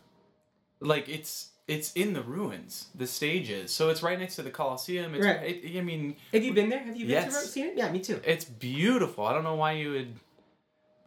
Like it's it's in the ruins, the stages. So it's right next to the Colosseum. It's, Right. it, I mean, Have you been there? Have you been to Rome? Seen it? Yeah, me too. it's beautiful. I don't know why you would.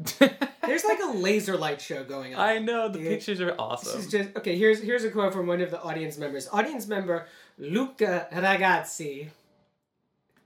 There's like a laser light show going on. I know the Dude. pictures are awesome. This is just okay. Here's here's a quote from one of the audience members. Audience member Luca Ragazzi.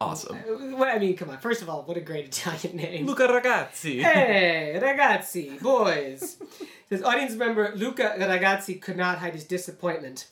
awesome. Well, I mean, come on. First of all, what a great Italian name. Luca Ragazzi. Hey, ragazzi, boys. Says audience member Luca Ragazzi could not hide his disappointment.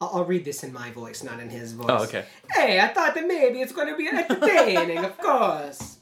I'll, I'll read this in my voice, not in his voice. Oh, okay. Hey, I thought that maybe it's going to be entertaining, of course.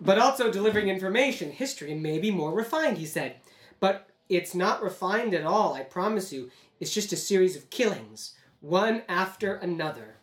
But also delivering information, history, and maybe more refined, he said. But it's not refined at all, I promise you. It's just a series of killings, one after another.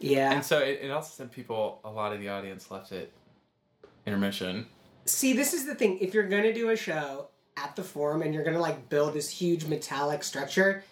Yeah. And so it, it also said people, a lot of the audience left it intermission. See, this is the thing. If you're gonna do a show at the forum and you're gonna like build this huge metallic structure,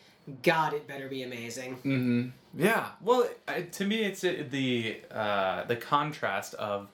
God, it better be amazing. Mm. Yeah. Well, I- to me, it's uh, the uh, the contrast of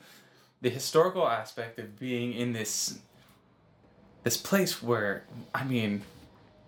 the historical aspect of being in this this place where I mean,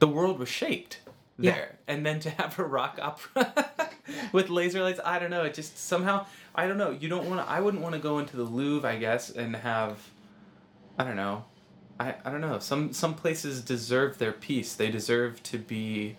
the world was shaped Yeah. there, and then to have a rock opera with laser lights. I don't know. It just somehow I don't know. You don't want to. I wouldn't want to go into the Louvre, I guess, and have I don't know. I, I don't know. Some some places deserve their peace. They deserve to be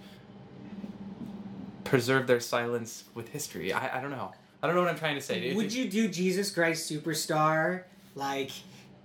preserve their silence with history. I, I don't know. I don't know what I'm trying to say. Would you do Jesus Christ Superstar like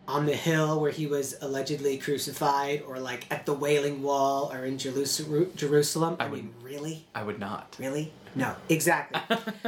on the hill where he was allegedly crucified, or like at the Wailing Wall, or in Jerusalem? I, I would- mean, really, I would not. really? No, exactly.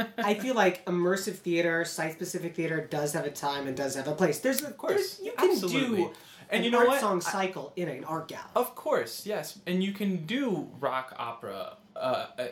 I feel like immersive theater, site-specific theater, does have a time and does have a place. There's, of course. you can Absolutely. do And an you know art what? song I- cycle in an art gallery. Of course, yes, and you can do rock opera, uh, uh,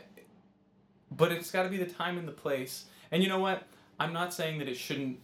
but it's got to be the time and the place. And you know what? I'm not saying that it shouldn't,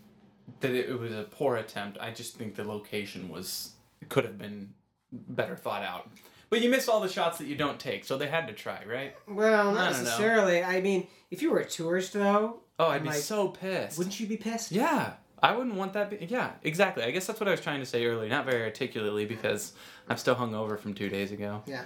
that it, it was a poor attempt. I just think the location was could have been better thought out. But you miss all the shots that you don't take, so they had to try, right? Well, not know. necessarily. I mean, if you were a tourist, though, Oh, I'd be like, so pissed. Wouldn't you be pissed? Yeah, I wouldn't want that. Be- yeah, exactly. I guess that's what I was trying to say earlier, not very articulately because I'm still hungover from two days ago. Yeah.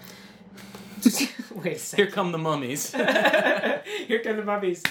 Wait a Here come the mummies. Here come the mummies.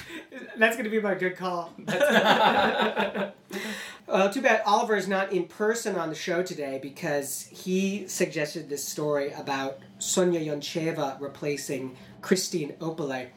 That's going to be my good call. well, uh, too bad Oliver is not in person on the show today because he suggested this story about Sonia Yoncheva replacing Kristine Opolais.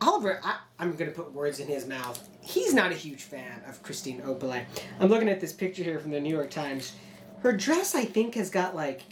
Oliver, I, I'm going to put words in his mouth. He's not a huge fan of Kristine Opolais. I'm looking at this picture here from the New York Times. Her dress, I think, has got like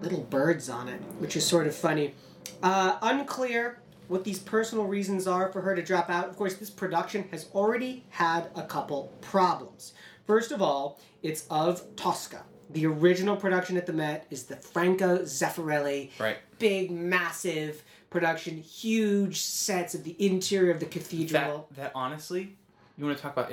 little birds on it, which is sort of funny. Uh, unclear what these personal reasons are for her to drop out. Of course, this production has already had a couple problems. First of all, it's of Tosca. The original production at the Met is the Franco Zeffirelli, Right. big, massive production, huge sets of the interior of the that cathedral. that honestly, you want to talk about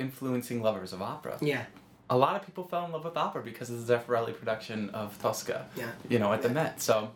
influencing lovers of opera. yeah, A lot of people fell in love with opera because of the Zeffirelli production of Tosca. Yeah. You know, at the Met. So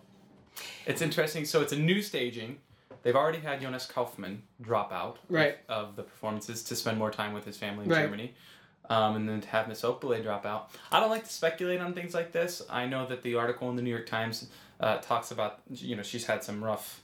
it's interesting. So it's a new staging. They've already had Jonas Kaufmann drop out Right. of the performances to spend more time with his family in Right. Germany. Um, and then to have Miss Opolais drop out. I don't like to speculate on things like this. I know that the article in the New York Times uh, talks about, you know, she's had some rough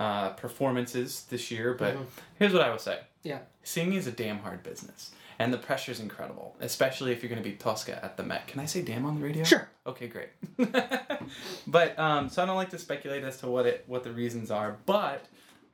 uh, performances this year, but Mm-hmm. here's what I will say yeah. singing is a damn hard business and the pressure's incredible especially if you're going to be tosca at the met can i say damn on the radio Sure. okay great but um, so i don't like to speculate as to what it what the reasons are but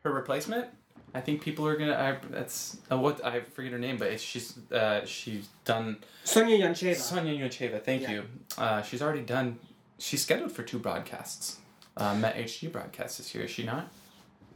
her replacement i think people are gonna I, that's uh, what i forget her name but it's, she's uh, she's done Sonia Yoncheva. sonia Yoncheva, thank Yeah. you uh, she's already done she's scheduled for two broadcasts uh, met HD broadcasts this year is she not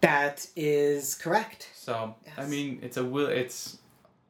that is correct. so I mean, it's a will. It's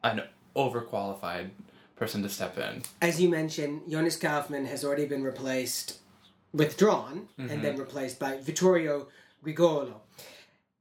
an overqualified person to step in. as you mentioned, Jonas Kaufmann has already been replaced, withdrawn, Mm-hmm. and then replaced by Vittorio Grigolo.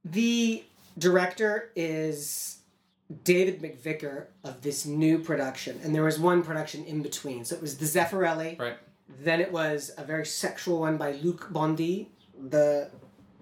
The director is David McVicar of this new production, and there was one production in between. So it was the Zeffirelli, Right. then it was a very sexual one by Luc Bondy, the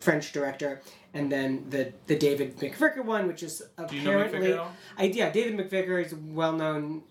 French director, and then the the David McVicar one, which is you know McVicar apparently at all? I, yeah, David McVicar is a well known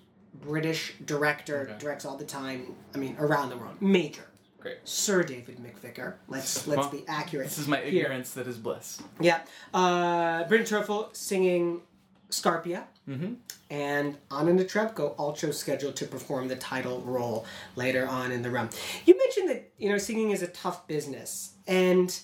British director, Okay. directs all the time. I mean, around the world, major. Great. Sir David McVicar. Let's let's Well, be accurate. This is my here. ignorance that is bliss. Yeah, uh, Bryn Terfel singing Scarpia, Mm-hmm. and Anna Netrebko also scheduled to perform the title role later on in the run. You mentioned that you know singing is a tough business, and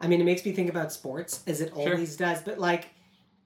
I mean it makes me think about sports as it always does. But like,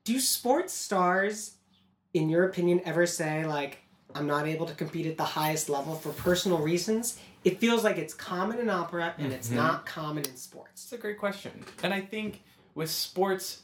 do sports stars, in your opinion, ever say like, "I'm not able to compete at the highest level for personal reasons"? It feels like it's common in opera and it's mm-hmm. not common in sports. It's a great question, and I think with sports,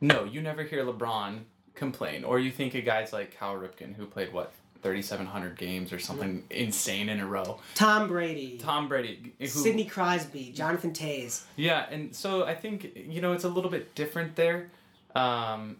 no, you never hear LeBron complain, or you think of guys like Cal Ripken who played what. 3,700 games or something insane in a row. Tom Brady, Tom Brady, who, Sidney Crosby, Jonathan Toews. Yeah, and so I think you know it's a little bit different there. Um,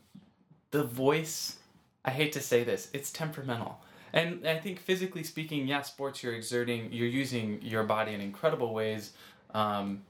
the voice, I hate to say this, it's temperamental, and I think physically speaking, yeah, sports you're exerting, you're using your body in incredible ways, um,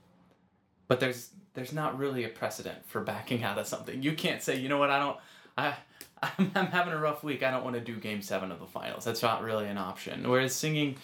but there's there's not really a precedent for backing out of something. You can't say, you know what, I don't, I, I'm, I'm having a rough week. I don't want to do Game Seven of the finals. That's not really an option. Whereas singing,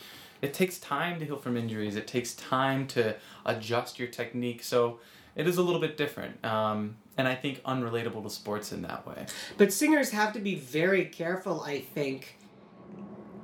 it takes time to heal from injuries. It takes time to adjust your technique. So it is a little bit different. Um, and I think unrelatable to sports in that way. But singers have to be very careful, I think,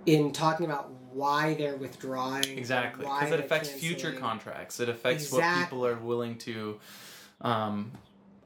in talking about why they're withdrawing. Exactly, because it affects future contracts. It affects Exact- what people are willing to um,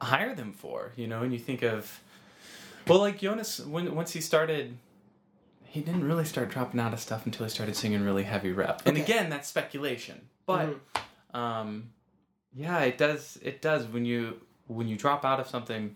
hire them for. You know, and you think of, well, like Jonas, when once he started, he didn't really start dropping out of stuff until he started singing really heavy rep. And Okay. again, that's speculation, but um, yeah, it does. It does when you when you drop out of something.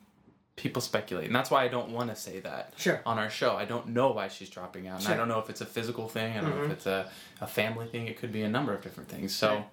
People speculate, and that's why I don't want to say that Sure. on our show. I don't know why she's dropping out, and Sure. I don't know if it's a physical thing. I don't know if it's a, a family thing. It could be a number of different things. So, Right.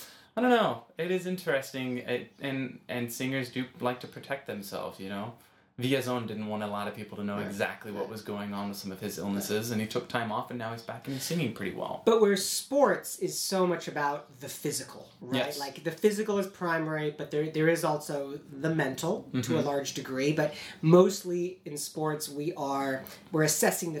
I don't know. It is interesting, it, and and singers do like to protect themselves. You know, Villazon didn't want a lot of people to know exactly what was going on with some of his illnesses, and he took time off, and now he's back and he's singing pretty well. But where sports is so much about the physical, right? Yes. Like the physical is primary, but there there is also the mental to Mm-hmm. a large degree. But mostly in sports, we are we're assessing the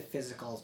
physical.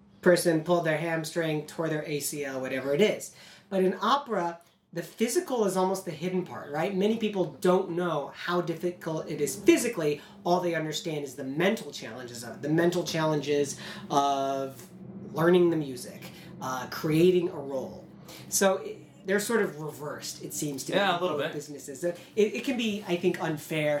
Person pulled their hamstring, tore their ACL, whatever it is. But in opera, the physical is almost the hidden part, right? Many people don't know how difficult it is physically. All they understand is the mental challenges of it, the mental challenges of learning the music, uh, creating a role. So it, they're sort of reversed, it seems to be. Yeah, a in little bit. Businesses. It, it can be, I think, unfair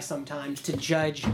sometimes to judge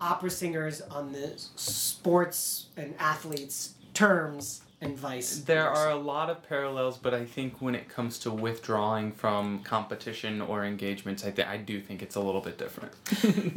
opera singers on the sports and athletes' terms and vice. There versa. are a lot of parallels, but I think when it comes to withdrawing from competition or engagements, I, th- I do think it's a little bit different.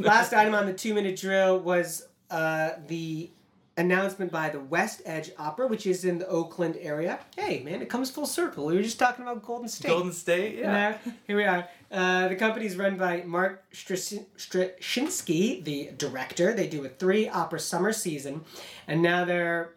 Last item on the two minute drill was uh, the announcement by the West Edge Opera, which is in the Oakland area. Hey, man, it comes full circle. We were just talking about Golden State. Golden State, yeah. Now, here we are. Uh, the is run by Mark Straczyn- Streshinsky, the director. They do a three opera summer season, and now they're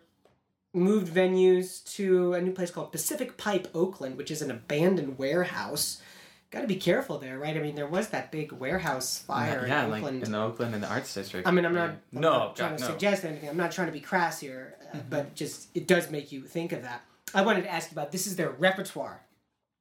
moved venues to a new place called Pacific Pipe Oakland, which is an abandoned warehouse. Got to be careful there, right? I mean, there was that big warehouse fire yeah, in like Oakland. in the Oakland and the Arts District. I mean, I'm not, I'm no, not trying God, to no. suggest anything. I'm not trying to be crass here, uh, but just it does make you think of that. I wanted to ask you about this is their repertoire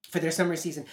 for their summer season.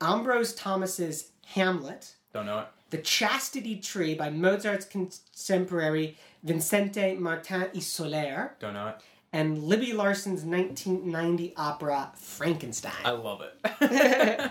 Ambrose Thomas's Hamlet, Don't know it. The Chastity Tree by Mozart's contemporary Vincente Martin y Soler, Don't know it. And Libby Larsen's 1990 opera Frankenstein. I love it.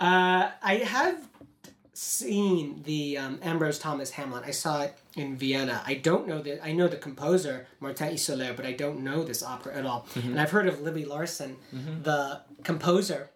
Uh, I have seen the um, Ambrose Thomas Hamlet. I saw it in Vienna. I don't know the I know the composer Martin y Soler, but I don't know this opera at all. Mm-hmm. And I've heard of Libby Larson, the composer,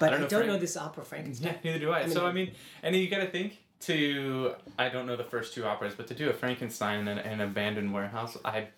but I don't don't, know know, this opera Frankenstein. yeah, neither do I. mean- so I mean, and you got to think to I don't know the first two operas, but to do a Frankenstein in an, an abandoned warehouse, I'm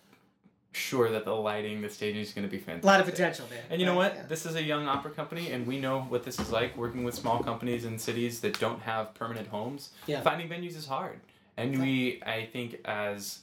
sure that the lighting, the staging is going to be fantastic. A lot of potential there. And you know what? Yeah. This is a young opera company, and we know what this is like working with small companies in cities that don't have permanent homes. Yeah. Finding venues is hard. And we, I think, as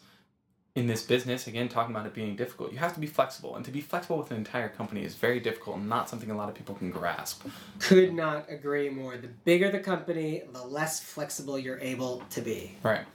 in this business, again, talking about it being difficult, you have to be flexible. And to be flexible with an entire company is very difficult and not something a lot of people can grasp. Could not agree more. The bigger the company, the less flexible you're able to be. Right.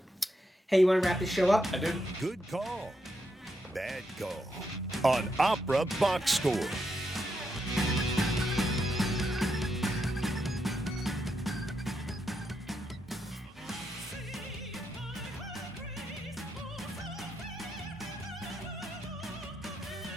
Hey, you want to wrap this show up? I do. Good call. Bad call. On Opera Box Score.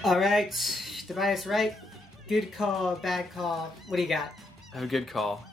All right, Tobias, right? Good call, bad call. What do you got? I have a good call.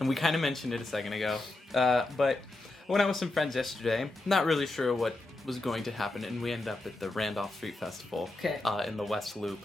And we kind of mentioned it a second ago. Uh, but I went out with some friends yesterday, not really sure what was going to happen, and we ended up at the Randolph Street Festival Okay. uh, in the West Loop.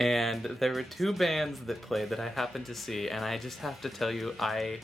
And there were two bands that played that I happened to see, and I just have to tell you, I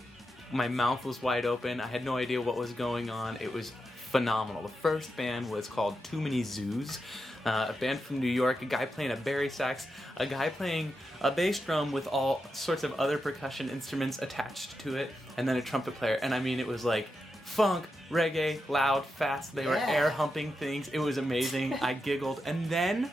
my mouth was wide open. I had no idea what was going on. It was phenomenal. The first band was called Too Many Zoos, uh, a band from New York. A guy playing a bari sax, a guy playing a bass drum with all sorts of other percussion instruments attached to it, and then a trumpet player. And I mean, it was like funk, reggae, loud, fast. They were air humping things. It was amazing. I giggled, and then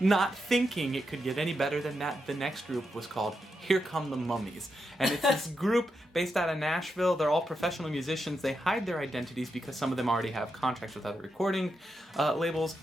not thinking it could get any better than that, the next group was called Here Come the Mummies. And it's this group based out of Nashville. They're all professional musicians. They hide their identities because some of them already have contracts with other recording uh, labels.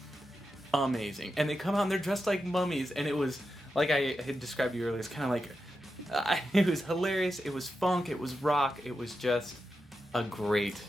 Amazing. And they come out and they're dressed like mummies. And it was, like I had described to you earlier, it's kind of like, uh, it was hilarious. It was funk. It was rock. It was just a great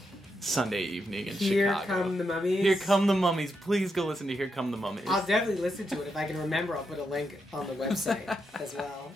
Sunday evening in Here Chicago. come the mummies. Here come the mummies. Please go listen to Here Come the Mummies. I'll definitely listen to it if I can remember. I'll put a link on the website as well.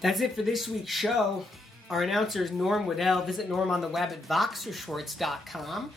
That's it for this week's show. Our announcer is Norm Waddell. Visit Norm on the web at voxershorts.com.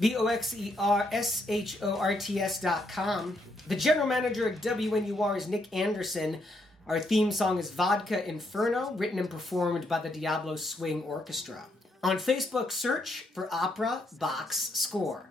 V O X E R S H O R T S.com. The general manager at WNUR is Nick Anderson. Our theme song is Vodka Inferno, written and performed by the Diablo Swing Orchestra. On Facebook, search for Opera Box Score.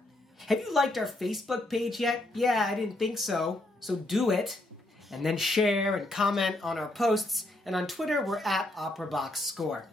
Have you liked our Facebook page yet? Yeah, I didn't think so. So do it. And then share and comment on our posts. And on Twitter, we're at Opera Box Score.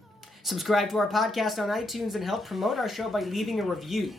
Subscribe to our podcast on iTunes and help promote our show by leaving a review.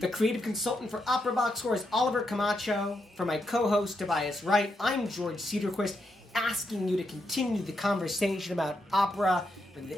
The creative consultant for Opera Box Score is Oliver Camacho. For my co host, Tobias Wright, I'm George Cederquist, asking you to continue the conversation about opera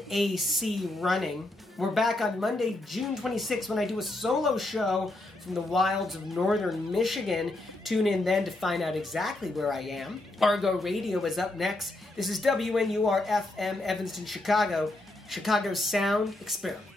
AC running. We're back on Monday, June 26th, when I do a solo show from the wilds of northern Michigan. Tune in then to find out exactly where I am. Argo Radio is up next. This is WNUR FM Evanston, Chicago, Chicago's Sound Experiment.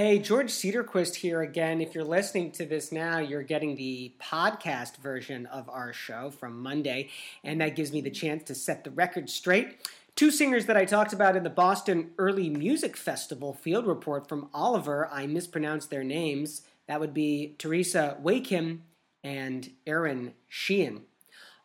Hey, George Cederquist here again. If you're listening to this now, you're getting the podcast version of our show from Monday, and that gives me the chance to set the record straight. Two singers that I talked about in the Boston Early Music Festival field report from Oliver, I mispronounced their names. That would be Teresa Wakim and Aaron Sheehan.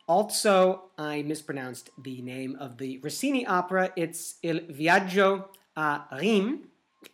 Also, I mispronounced the name of the Rossini opera. It's Il Viaggio a Reims.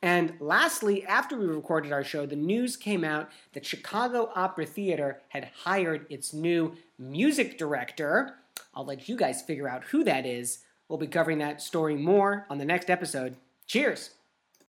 And lastly, after we recorded our show, the news came out that Chicago Opera Theater had hired its new music director. I'll let you guys figure out who that is. We'll be covering that story more on the next episode. Cheers!